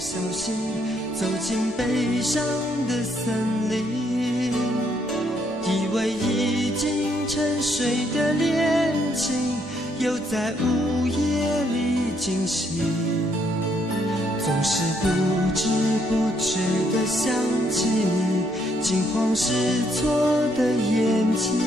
小心走进悲伤的森林，以为已经沉睡的恋情又在午夜里惊醒，总是不知不觉地想起你惊慌失措的眼睛，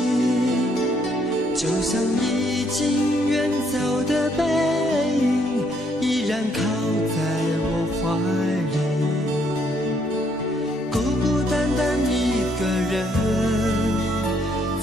就像已经远走的背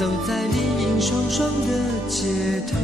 走在林荫双双的街头，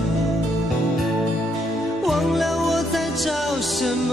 忘了我在找什么，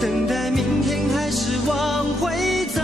等待明天还是往回走，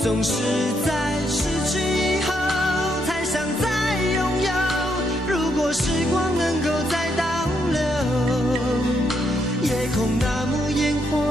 总是在失去以后才想再拥有。如果时光能够再倒流，夜空那幕烟火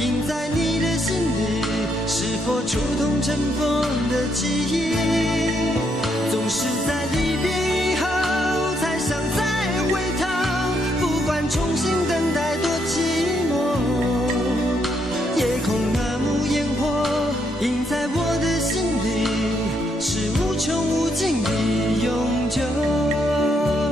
映在你的心里，是否触痛尘封的记忆？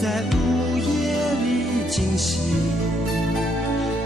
在午夜里惊醒，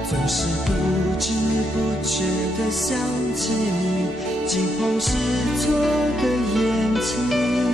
总是不知不觉地想起你惊慌失措的眼睛。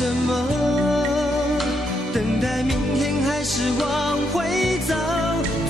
什么，等待明天还是往回走，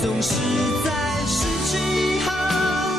总是在失去以后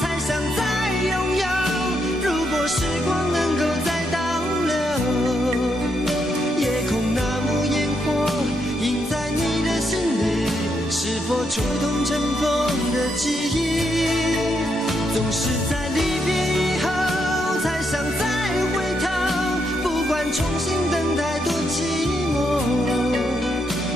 才想再拥有。如果时光能够再倒流，夜空那幕烟火映在你的心里，是否触动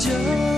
就